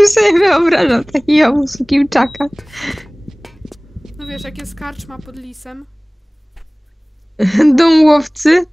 Już sobie wyobrażam taki obóz Kimczaka. No wiesz, jak jest karczma pod lisem, Dom łowcy.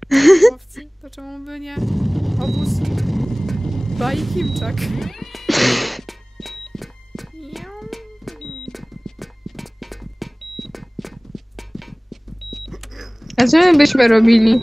łowcy, to czemu by nie obóz Baj Kimczak? A co my byśmy robili?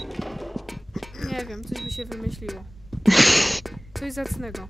Nie wiem, coś by się wymyśliło. Coś zacnego.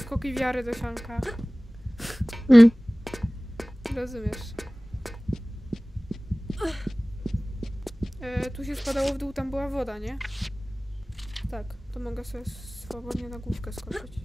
Skoki wiary do sianka. Mm. Rozumiesz. E, tu się spadało w dół, tam była woda, nie? Tak, to mogę sobie swobodnie na główkę skoczyć.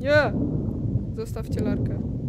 Nie! Zostawcie larkę.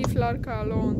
Leave larka alone.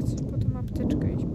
Chcę po tą apteczkę iść.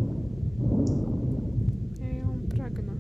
Ja ją pragnę.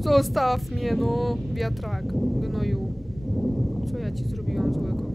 Zostaw mnie, no, wiatrak, gnoju. Ja ci zrobiłam złego?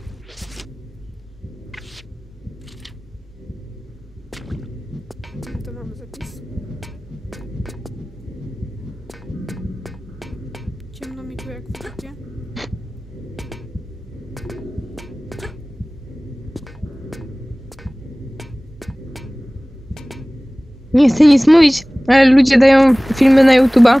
Nie chcę nic mówić, ale ludzie dają filmy na YouTube'a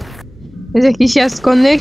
z jakichś jaskonnych,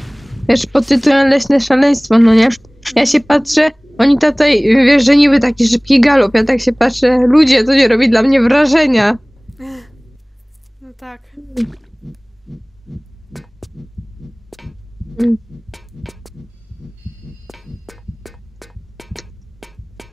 wiesz, pod tytułem Leśne Szaleństwo, no nie? Ja się patrzę, oni tutaj, wiesz, że niby taki szybki galop, ja tak się patrzę, ludzie, to nie robi dla mnie wrażenia. No tak. Mm.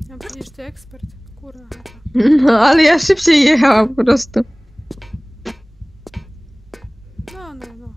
No przecież ty ekspert. Chata. No, ale ja szybciej jechałam po prostu. No, no.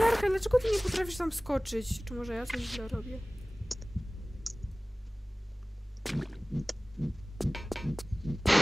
Larka, dlaczego ty nie potrafisz tam skoczyć? Czy może ja coś źle robię?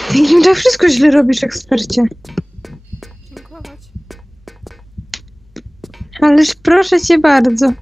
Ty Kimczak wszystko źle robisz, ekspercie. Dziękować. Ależ proszę cię bardzo.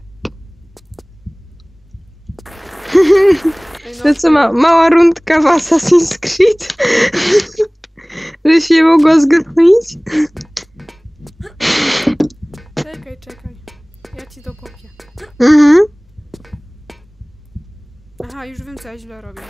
No, To co, ma, mała rundka w Assassin's Creed? Że się nie mogła zgroić? Czekaj, czekaj. Ja ci dokopię. Mhm. Aha, już wiem co ja źle robię.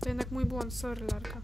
To jednak mój błąd, sorry Larka.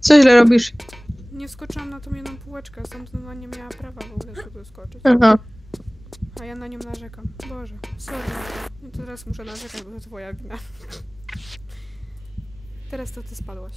Co źle robisz? Nie skoczyłam na tą jedną półeczkę, stąd nie miała prawa w ogóle tu doskoczyć. Aha. A ja na nią narzekam. Boże, sorry. No to teraz muszę narzekać, bo to twoja wina. Teraz to ty spadłaś.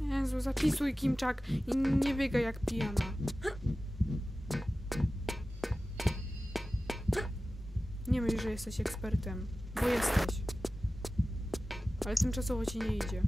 Jezu, zapisuj Kimczak i nie biegaj jak pijana. Nie myśl, że jesteś ekspertem, bo jesteś. Ale tymczasowo ci nie idzie.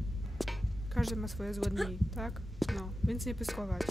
Każdy ma swoje złe dni, tak? No, więc nie pyskować.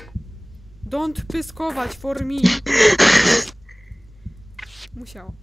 Don't pyskować for me! Musiał.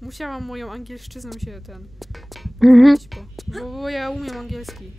Musiałam moją angielszczyzną się ten. Mhm. Bo, bo, ja umiem angielski.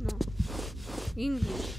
No. English.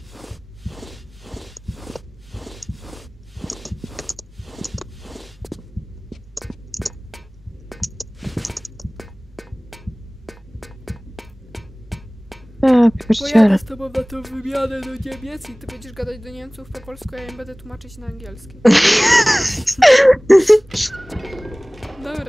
A, pierdziele. Pojadę z tobą na tą wymianę do Niemiec i ty będziesz gadać do Niemców po polsku, a ja im będę tłumaczyć na angielski.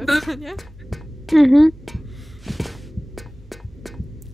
Co nie? Mhm.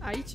A idź.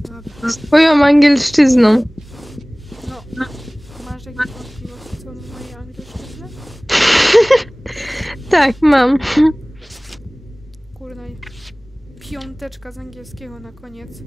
Dobra. Swoją angielszczyzną. No, masz jakieś wątpliwości co do mojej angielszczyzny? Tak, mam. Kurna, piąteczka z angielskiego na koniec.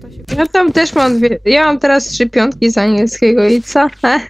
To się... Ja tam też mam dwie. Ja mam teraz trzy piątki z angielskiego i co?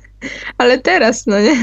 Ale teraz, no nie?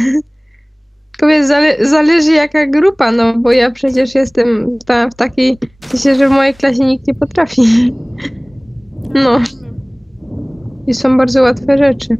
Tylko wiesz, zale zależy jaka grupa, no bo ja przecież jestem ta, w takiej, sensie, że w mojej klasie nikt nie potrafi. No. Rozumiem. I są bardzo łatwe rzeczy.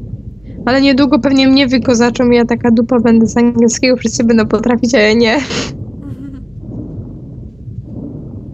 Ale niedługo pewnie mnie wykozaczą i ja taka dupa będę z angielskiego, wszyscy będą potrafić, a ja nie.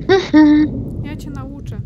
Ja cię nauczę.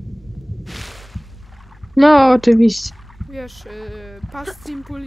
No, oczywiście. Wiesz, yy, past simple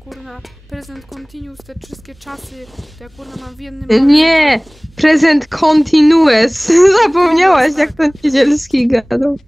kurna present continuous, te wszystkie czasy, to ja kurna mam w jednym... Nie! Present continuous. Zapomniałaś, jak ten niedzielski gadał.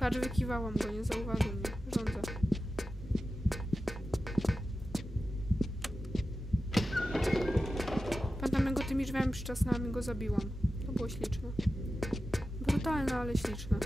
Patrz, wykiwałam go, nie zauważył mnie. Rządzę. Pamiętam, go tymi drzwiami przyczasnęłam i go zabiłam. To było śliczne. Brutalne, ale śliczne.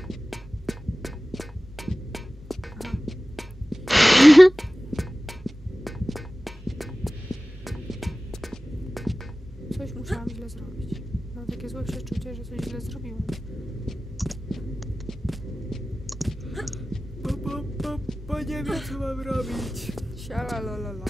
Siala, la, la, la.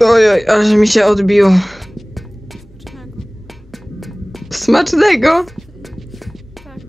Ojoj, aż mi się odbiło. Smacznego. Smacznego! Tak.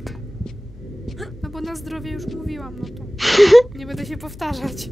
No bo na zdrowie już mówiłam, no to nie będę się powtarzać.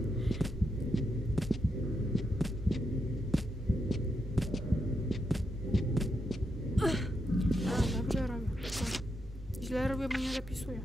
A, dobrze robię. Źle robię, bo nie zapisuję.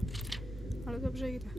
Ale dobrze idę.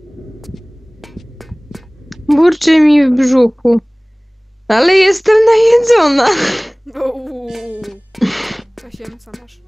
Burczy mi w brzuchu. Ale jestem najedzona. Uuu. Tasiemca masz.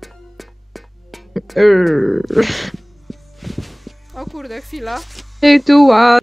O kurde, chwila. Tytuła.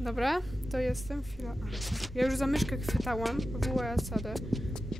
Dobra, to jestem. Chwila. A, tak. Ja już za myszkę chwytałam. WSAD.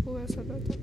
WSAD, tak.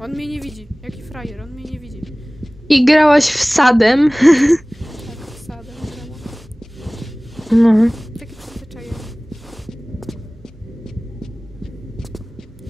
On mnie nie widzi. Jaki frajer, on mnie nie widzi. I grałaś w sadem. Tak, sadem grała. No. Takie przyzwyczajenie.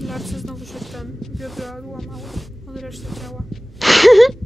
Larce znowu się ten biodra łamały od reszty ciała.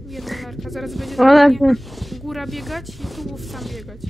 Jedna larka. Zaraz będzie Ona, góra biegać i tułów sam biegać.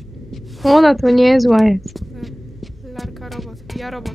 ona to nie zła jest. Y, Larka robot. Ja robot.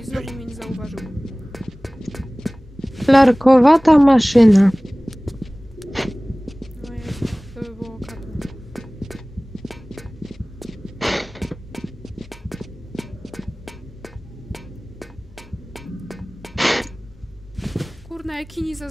I znowu mnie nie zauważył. Larkowata maszyna.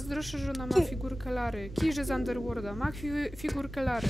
Zazdroszczę, że ona ma figurkę Lary. Kirze z Underworlda ma fi figurkę Lary.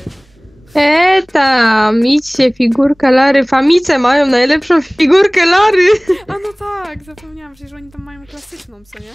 E tam, idźcie, figurka Lary. Famice mają najlepszą figurkę Lary. A no tak, zapomniałam, przecież oni tam mają klasyczną, co nie?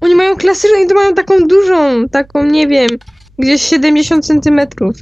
Oni mają klasyczną i to mają taką dużą, taką, nie wiem, gdzieś 70 centymetrów.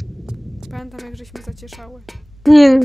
Pamiętam, jak żeśmy zacieszały. Nie,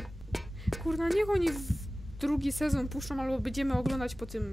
Kurna, niech oni w drugi sezon puszczą, albo będziemy oglądać po tym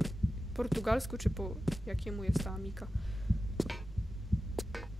portugalsku, czy po jakiemu jest ta Amika.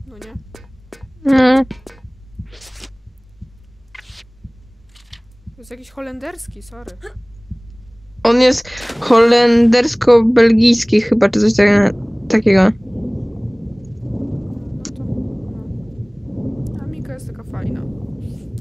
No nie? no. To jest jakiś holenderski, sorry. On jest holendersko-belgijski chyba, czy coś ta- takiego. No, to... No. Amika jest taka fajna.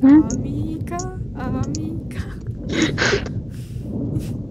Hmm? Amika, Amika.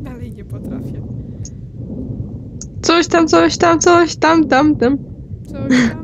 Dalej nie potrafię. Coś tam, coś tam, coś tam, tam, tam. Coś tam.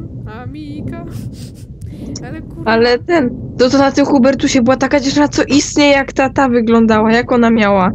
Ale ten, to, to na tym Hubertusie była taka dziewczyna, co istnieje, jak ta, ta wyglądała, jak ona miała.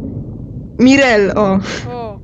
Mirel, o. O!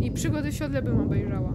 I przygody w siodle bym obejrzała.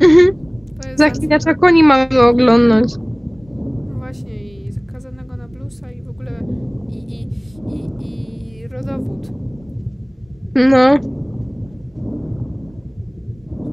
Mhm. To jest Zaklinacza koni mamy oglądać. No właśnie, i zakazanego na bluesa i w ogóle i, i, i, i rodowód. No.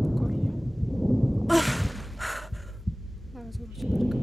Spokojnie. Zaraz wróci Marka.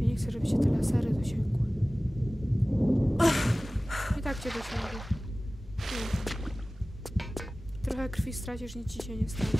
Ja nie chcę, żeby cię te lasery dosięgły. I tak cię. Nie. Trochę krwi stracisz, nic ci się nie stanie.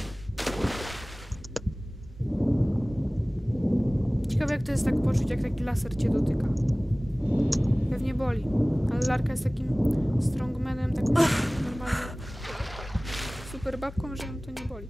Ciekawe jak to jest tak poczuć, jak taki laser cię dotyka. Pewnie boli. Ale Larka jest takim strongmanem, taką normalną super babką, że ją to nie boli.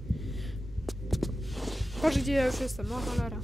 Patrz gdzie ja już jestem, o cholera.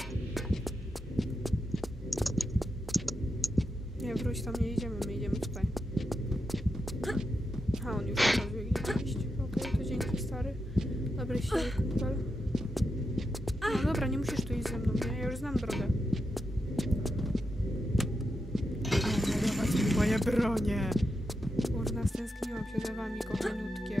Stęskniłam się za wami, kochaniutkie.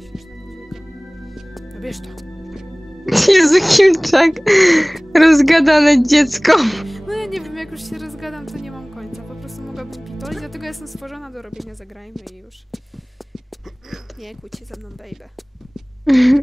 Śliczna muzyka. No bierz to. Jezu, kim tak rozgadane dziecko. No ja nie wiem, jak już się rozgadam, to nie mam końca. Po prostu mogłabym pitolić, dlatego jestem stworzona do robienia zagrajmy i już. Nie kłóć się ze mną, baby.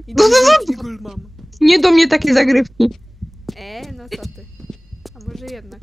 I No to do mam. Nie do mnie takie zagrywki. E, no co ty. A może jednak.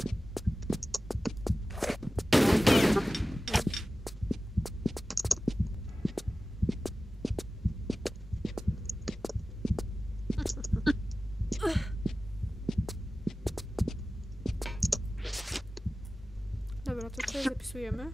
Dobra, to co zapisujemy?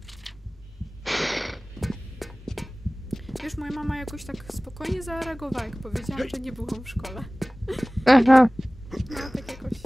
Wiesz, moja mama jakoś tak spokojnie zareagowała, jak powiedziałam, że nie byłam w szkole. Aha. No, tak jakoś.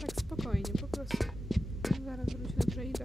Tak spokojnie, po prostu. Zaraz wróć, dobrze idę.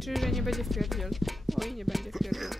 Czy że nie będzie wpierdziel? Oj, nie będzie wpierdziel.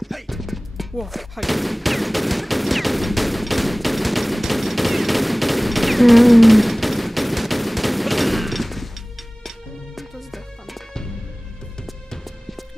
Ło, haj. Mm. No to zdech pan.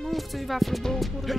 Mów coś waflu, bo kurwa...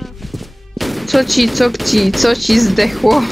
Co ci, co ci, co ci zdechło?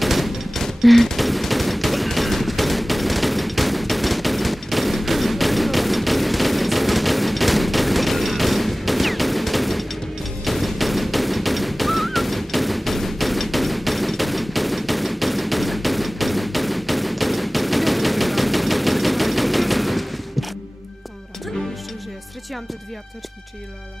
Te dwie apteczki, czy ile, ale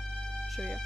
żyję.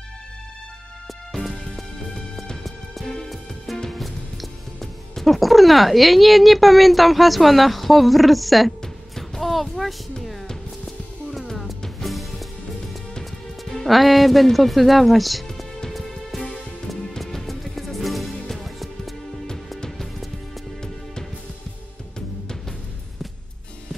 O kurna, ja nie, nie pamiętam hasła na Hovrse. O, właśnie! Kurna. A ja będę oddawać. Tam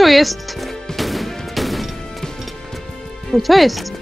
co jest? I co jest?